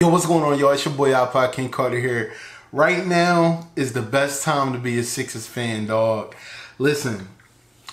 Yo, what's going on, y'all? It's your boy iPod King Carter here. Right now is the best time to be a Sixers fan, dog. Listen,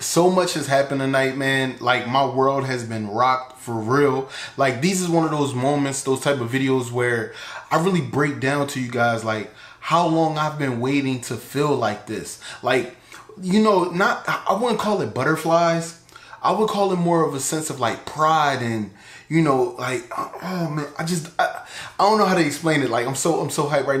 so much has happened tonight, man. Like my world has been rocked for real. Like these is one of those moments, those type of videos where I really break down to you guys like how long I've been waiting to feel like this. Like, you know, not I wouldn't call it butterflies. I would call it more of a sense of like pride and you know, like oh man, I just I, I don't know how to explain it. Like I'm so I'm so hyped right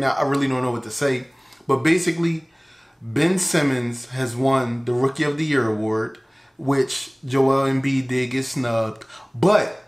now. I really don't know what to say. But basically, Ben Simmons has won the Rookie of the Year award, which Joel Embiid did get snubbed. But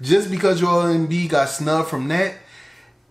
just because Joel Embiid got snubbed from that,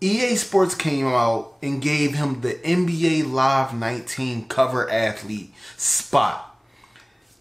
EA Sports came out and gave him the NBA Live 19 cover athlete spot.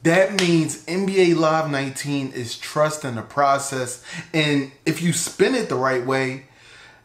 That means NBA Live 19 is trust in the process. And if you spin it the right way,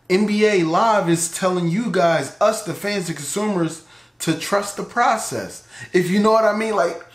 NBA Live is telling you guys, us, the fans and consumers, to trust the process. If you know what I mean, like,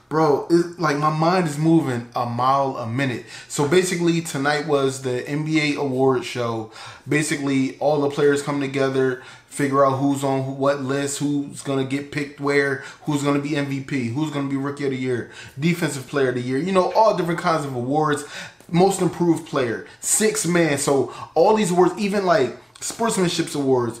bro, like my mind is moving a mile a minute. So basically, tonight was the NBA award show. Basically, all the players come together, figure out who's on what list, who's gonna get picked where, who's gonna be MVP, who's gonna be Rookie of the Year, Defensive Player of the Year. You know, all different kinds of awards. Most Improved Player, Six Man. So all these awards, even like sportsmanships awards,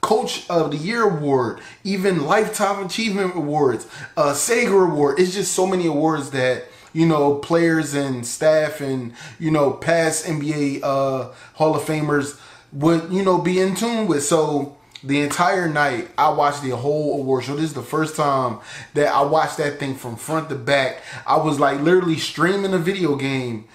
coach of the year award, even lifetime achievement awards, uh Sager award. It's just so many awards that you know players and staff and you know past NBA uh Hall of Famers would you know be in tune with. So the entire night I watched the whole award show. This is the first time that I watched that thing from front to back. I was like literally streaming a video game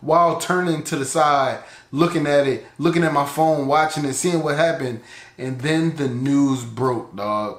while turning to the side, looking at it, looking at my phone, watching it, seeing what happened. And then the news broke, dog.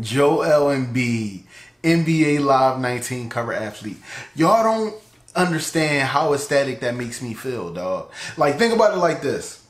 Joel Embiid, NBA Live 19 cover athlete. Y'all don't understand how ecstatic that makes me feel, dog. Like, think about it like this.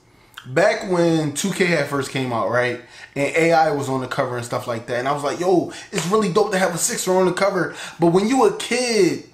Back when 2K had first came out, right? And AI was on the cover and stuff like that. And I was like, yo, it's really dope to have a sixer on the cover. But when you a kid,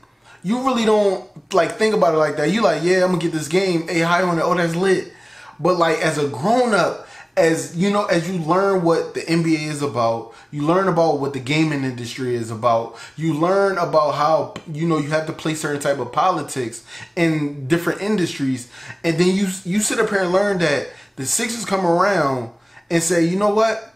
you really don't like think about it like that. You like, yeah, I'm gonna get this game, AI on it, oh that's lit. But like as a grown up, as you know, as you learn what the NBA is about, you learn about what the gaming industry is about. You learn about how you know you have to play certain type of politics in different industries, and then you you sit up here and learn that the Sixers come around and say, you know what,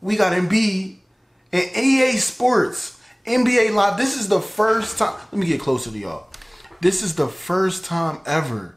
we got Embiid and EA Sports NBA Live, this is the first time. Let me get closer to y'all. This is the first time ever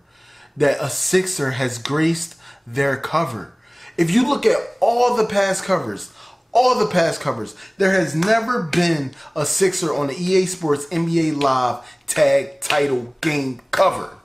that a Sixer has graced their cover. If you look at all the past covers, all the past covers, there has never been a Sixer on the EA Sports NBA Live tag title game cover.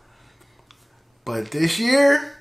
But this year,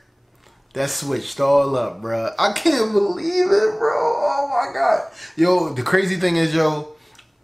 that switched all up, bro. I can't believe it, bro. Oh my god. Yo, the crazy thing is, yo,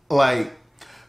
like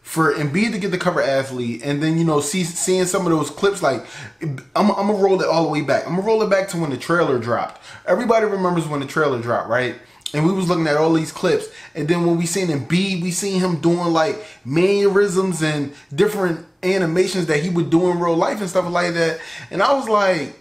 for Embiid to get the cover athlete, and then you know see seeing some of those clips, like I'm, I'm gonna roll it all the way back. I'm gonna roll it back to when the trailer dropped. Everybody remembers when the trailer dropped, right? And we was looking at all these clips, and then when we seen Embiid, we seen him doing like mannerisms and different animations that he would do in real life and stuff like that. And I was like,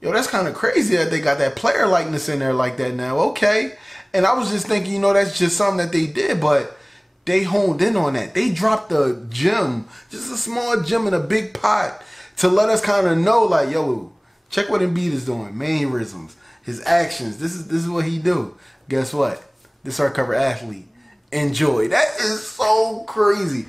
yo, that's kind of crazy that they got that player likeness in there like that now. Okay. And I was just thinking, you know, that's just something that they did, but they honed in on that. They dropped a gem, just a small gem in a big pot to let us kind of know, like, yo, check what Embiid is doing. Mannerisms, his actions. This is this is what he do. Guess what? This our cover athlete. Enjoy. That is so crazy.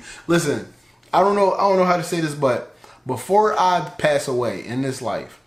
Listen, I don't know. I don't know how to say this, but before I pass away in this life,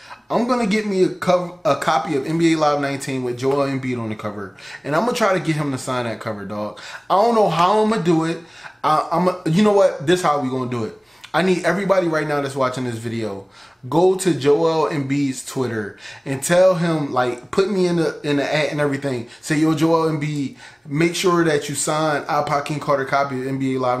I'm gonna get me a cover, a copy of NBA Live 19 with Joel Embiid on the cover, and I'm gonna try to get him to sign that cover, dog. I don't know how I'm gonna do it. I, am you know what? This how we gonna do it. I need everybody right now that's watching this video go to Joel Embiid's Twitter and tell him like put me in the in the ad and everything. Say yo Joel Embiid, make sure that you sign iPod King Carter copy of NBA Live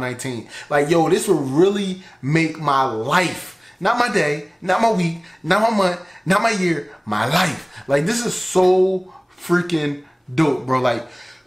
19. Like yo, this will really make my life not my day, not my week, not my month, not my year, my life. Like this is so freaking dope, bro. Like,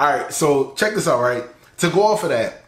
all right. So check this out, right? To go off of that,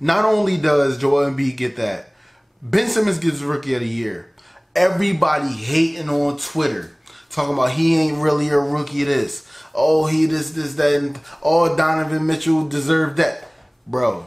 not only does Joel Embiid get that, Ben Simmons gets Rookie of the Year. Everybody hating on Twitter talking about he ain't really a rookie. This, oh he this this that, and oh Donovan Mitchell deserved that, bro.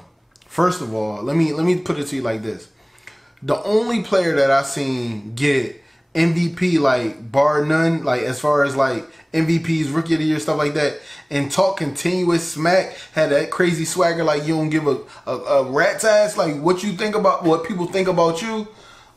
First of all, let me let me put it to you like this: the only player that I seen get MVP like bar none, like as far as like MVPs, rookie of the year, stuff like that, and talk continuous smack, had that crazy swagger like you don't give a, a, a rat's ass like what you think about what people think about you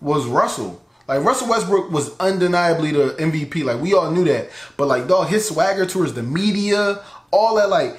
was Russell. Like Russell Westbrook was undeniably the MVP. Like we all knew that. But like dog, his swagger towards the media, all that like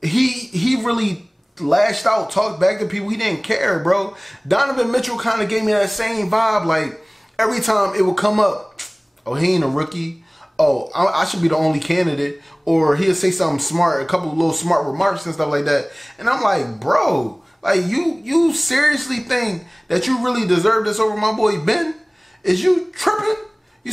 he he really lashed out, talked back to people. He didn't care, bro. Donovan Mitchell kind of gave me that same vibe. Like every time it would come up, oh, he ain't a rookie. Oh, I, I should be the only candidate. Or he'll say something smart, a couple of little smart remarks and stuff like that. And I'm like, bro, like you you seriously think that you really deserve this over my boy Ben? Is you tripping? You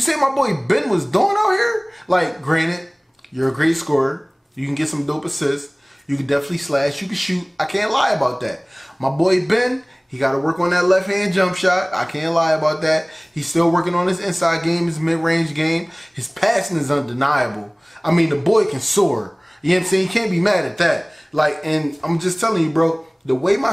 say my boy Ben was doing out here? Like, granted, you're a great scorer. You can get some dope assists. You can definitely slash. You can shoot. I can't lie about that. My boy Ben, he got to work on that left hand jump shot. I can't lie about that. He's still working on his inside game, his mid range game. His passing is undeniable. I mean, the boy can soar. You know what I'm saying? You can't be mad at that. Like, and I'm just telling you, bro, the way my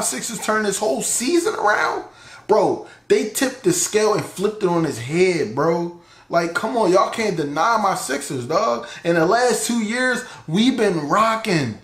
Sixers turned this whole season around, bro, they tipped the scale and flipped it on his head, bro. Like, come on, y'all can't deny my Sixers, dog. In the last two years, we've been rocking.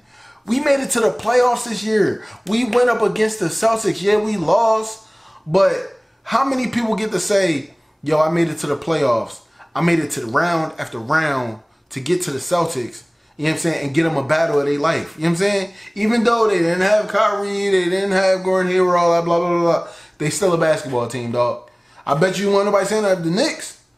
We made it to the playoffs this year. We went up against the Celtics. Yeah, we lost. But how many people get to say, yo, I made it to the playoffs? I made it to the round after round to get to the Celtics. You know what I'm saying? And get them a battle of their life. You know what I'm saying? Even though they didn't have Kyrie, they didn't have Gordon Hayward, all that, blah, blah, blah, blah. They still a basketball team, dog. I bet you want nobody saying that the Knicks.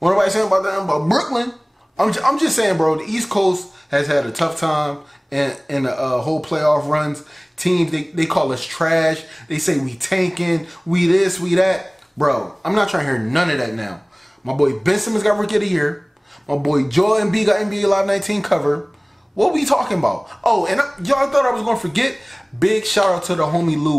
Want nobody saying about that about Brooklyn. I'm I'm just saying, bro, the East Coast has had a tough time in the uh, whole playoff runs. Teams, they, they call us trash. They say we tanking, we this, we that. Bro, I'm not trying to hear none of that now. My boy Ben Simmons got Rookie of the Year. My boy Joel Embiid got NBA Live 19 cover. What we talking about? Oh, and y'all thought I was gonna forget. Big shout out to the homie Lou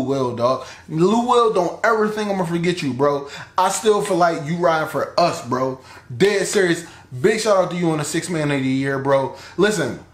Will, dog. Lou Will, don't ever think I'm gonna forget you, bro. I still feel like you riding for us, bro. Dead serious. Big shout out to you on the six man of the year, bro. Listen,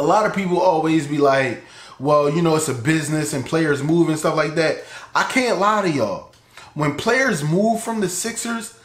a lot of people always be like, well, you know, it's a business and players move and stuff like that. I can't lie to y'all. When players move from the Sixers,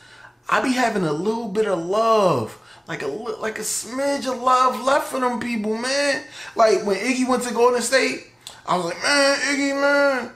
I be having a little bit of love like a like a smidge of love left for them people, man. Like when Iggy went to Golden State, I was like, man, Iggy, man.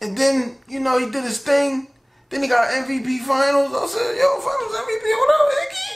And then you know he did his thing. Then he got MVP Finals. I said, yo, Finals MVP, what up, Iggy?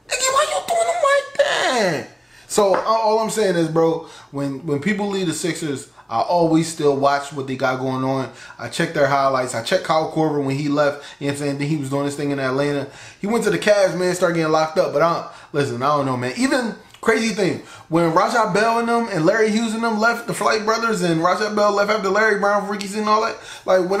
Iggy, why you doing them like that? So all I'm saying is, bro, when when people leave the Sixers, I always still watch what they got going on. I check their highlights. I check Kyle Korver when he left. You know what I'm saying? Then he was doing this thing in Atlanta. He went to the Cavs, man, started getting locked up. But I listen, I don't know, man. Even crazy thing, when Raja Bell and them and Larry Hughes and them left the Flight Brothers and Raja Bell left after Larry Brown, Ricky and all that, like when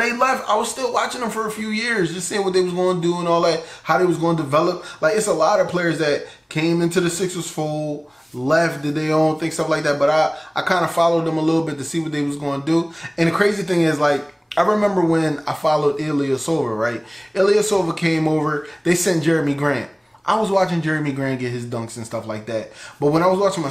they left, I was still watching them for a few years, just seeing what they was going to do and all that, how they was going to develop. Like it's a lot of players that came into the Sixers fold left, did their own thing, stuff like that. But I, I kind of followed them a little bit to see what they was going to do. And the crazy thing is, like, I remember when I followed Ilyasova, right? Ilyasova came over. They sent Jerami Grant. I was watching Jerami Grant get his dunks and stuff like that. But when I was watching my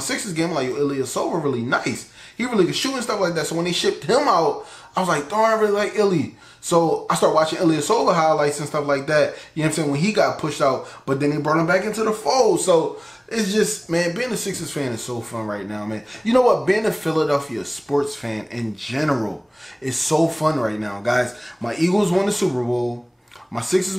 Sixers game, like, Ilyasova really nice. He really could shoot and stuff like that. So when they shipped him out, I was like, darn, I really like Illy. So I started watching Ilyasova highlights and stuff like that. You know what I'm saying? When he got pushed out, but then they brought him back into the fold. So it's just, man, being a Sixers fan is so fun right now, man. You know what? Being a Philadelphia sports fan in general is so fun right now, guys. My Eagles won the Super Bowl. My Sixers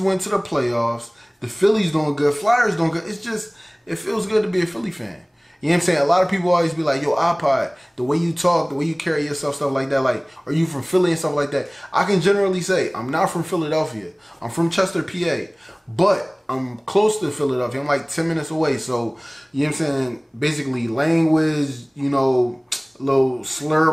went to the playoffs. The Phillies doing good. Flyers doing good. It's just, it feels good to be a Philly fan. You know what I'm saying? A lot of people always be like, yo, iPod, the way you talk, the way you carry yourself, stuff like that. Like, are you from Philly and stuff like that? I can generally say, I'm not from Philadelphia. I'm from Chester, PA. But I'm close to Philadelphia. I'm like 10 minutes away. So, you know what I'm saying? Basically, language, you know, little slur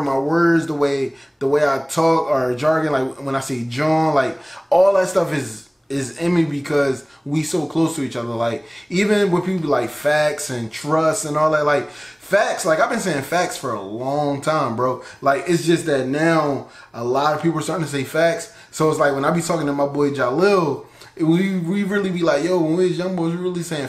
my words, the way the way I talk or jargon, like when I say John, like all that stuff is is in me because we so close to each other. Like even with people like facts and trust and all that, like facts, like I've been saying facts for a long time, bro. Like it's just that now a lot of people are starting to say facts. So it's like when I be talking to my boy Jalil, we we really be like, yo, when we was young boys, we really saying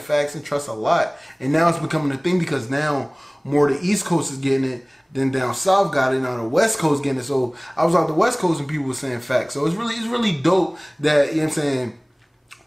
facts and trust a lot. And now it's becoming a thing because now more the East Coast is getting it than down south got it. Now the West Coast getting it. So I was out the West Coast and people were saying facts. So it's really it's really dope that you know what I'm saying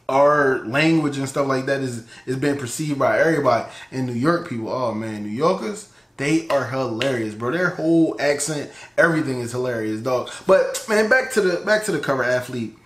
our language and stuff like that is is being perceived by everybody. In New York, people, oh man, New Yorkers, they are hilarious, bro. Their whole accent, everything is hilarious, dog. But man, back to the back to the cover athlete.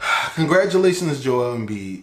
Congratulations, Joel Embiid.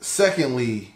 Secondly,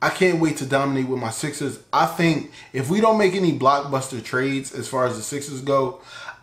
I can't wait to dominate with my Sixers. I think if we don't make any blockbuster trades as far as the Sixers go,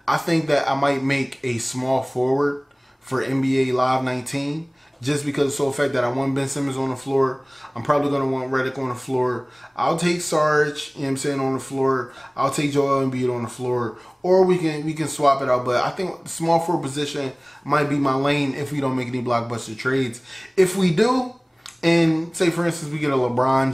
I think that I might make a small forward for NBA Live 19 just because of the fact that I want Ben Simmons on the floor. I'm probably going to want Redick on the floor. I'll take Sarge, you know what I'm saying, on the floor. I'll take Joel Embiid on the floor. Or we can we can swap it out. But I think small forward position might be my lane if we don't make any blockbuster trades. If we do, and say for instance we get a LeBron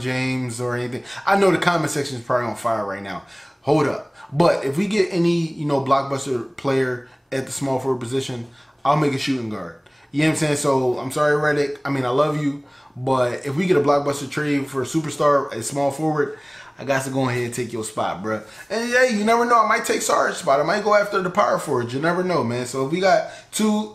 James or anything, I know the comment section is probably on fire right now. Hold up. But if we get any, you know, blockbuster player at the small forward position, I'll make a shooting guard. You know what I'm saying? So I'm sorry, Redick. I mean, I love you, but if we get a blockbuster trade for a superstar, a small forward, I got to go ahead and take your spot, bro. And yeah, you never know. I might take Sarge spot. I might go after the power forward. You never know, man. So if we got two,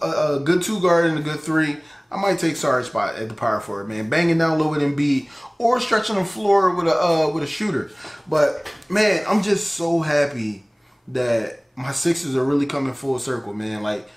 uh, a good two guard and a good three, I might take Sarge spot at the power forward, man. Banging down low with Embiid or stretching the floor with a uh, with a shooter. But man, I'm just so happy that my Sixers are really coming full circle, man. Like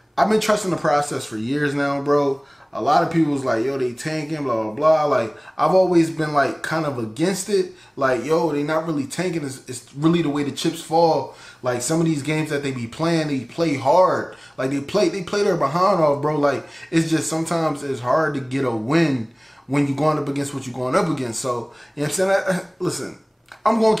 I've been trusting the process for years now, bro. A lot of people's like, yo, they tanking, blah, blah, blah. Like, I've always been, like, kind of against it. Like, yo, they not really tanking. It's, it's really the way the chips fall. Like, some of these games that they be playing, they play hard. Like, they play they play their behind off, bro. Like, it's just sometimes it's hard to get a win when you're going up against what you're going up against. So, you know what I'm saying? I, listen, I'm to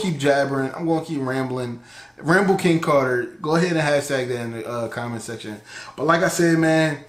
keep jabbering. I'm to keep rambling. Ramble King Carter. Go ahead and hashtag that in the uh, comment section. But like I said, man,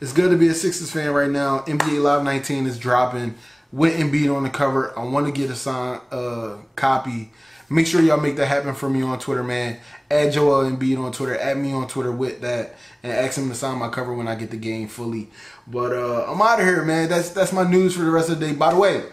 it's good to be a Sixers fan right now. NBA Live 19 is dropping with Embiid on the cover. I want to get a signed uh, copy. Make sure y'all make that happen for me on Twitter, man. Add Joel Embiid on Twitter. Add me on Twitter with that, and ask him to sign my cover when I get the game fully. But uh, I'm out of here, man. That's that's my news for the rest of the day. By the way.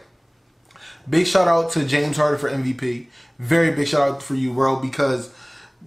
Big shout out to James Harden for MVP. Very big shout out for you, bro, because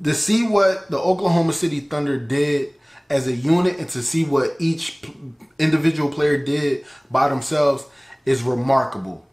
to see what the Oklahoma City Thunder did as a unit and to see what each individual player did by themselves is remarkable.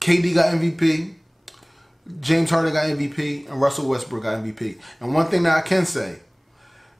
KD got MVP, James Harden got MVP, and Russell Westbrook got MVP. And one thing that I can say,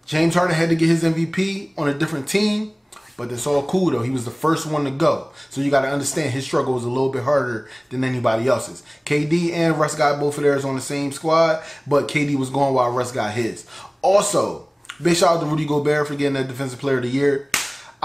James Harden had to get his MVP on a different team but it's all cool though. He was the first one to go. So you got to understand his struggle was a little bit harder than anybody else's. KD and Russ got both of theirs on the same squad, but KD was going while Russ got his. Also, big shout out to Rudy Gobert for getting that Defensive Player of the Year.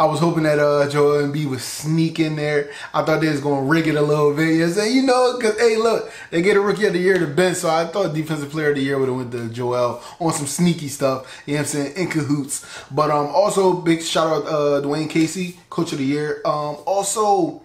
I was hoping that uh, Joel Embiid would sneak in there. I thought they was gonna rig it a little bit. You say, you know, cause hey, look, they get a Rookie of the Year to Ben, so I thought Defensive Player of the Year would have went to Joel on some sneaky stuff. You know what I'm saying? In cahoots. But um, also big shout out uh, Dwane Casey, Coach of the Year. Um, also,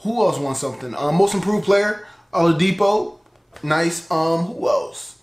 who else won something? Um, Most Improved Player, Oladipo, nice. Um, who else?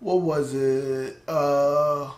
What was it? Uh,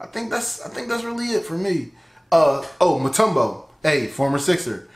I think that's I think that's really it for me. Uh oh, Mutombo. Hey, former Sixer.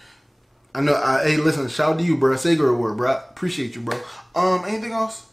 I know. I, hey, listen. Shout out to you, bro. Say good word, bro. Appreciate you, bro. Um, anything else?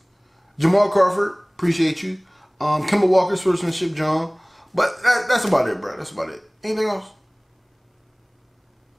Jamal Crawford. Appreciate you. Um, Kemba Walker, sportsmanship, John. But that, that's about it, bro. That's about it. Anything else?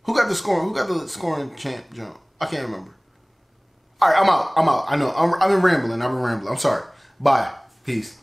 Who got the scoring? Who got the scoring champ, John? I can't remember. All right, I'm out. I'm out. I know. I'm, I've been rambling. I've been rambling. I'm sorry. Bye. Peace.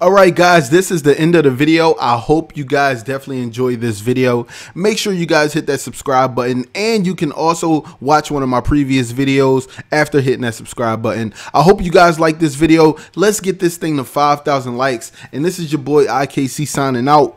All right, guys, this is the end of the video. I hope you guys definitely enjoyed this video. Make sure you guys hit that subscribe button and you can also watch one of my previous videos after hitting that subscribe button. I hope you guys like this video. Let's get this thing to 5,000 likes. And this is your boy IKC signing out.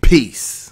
Peace.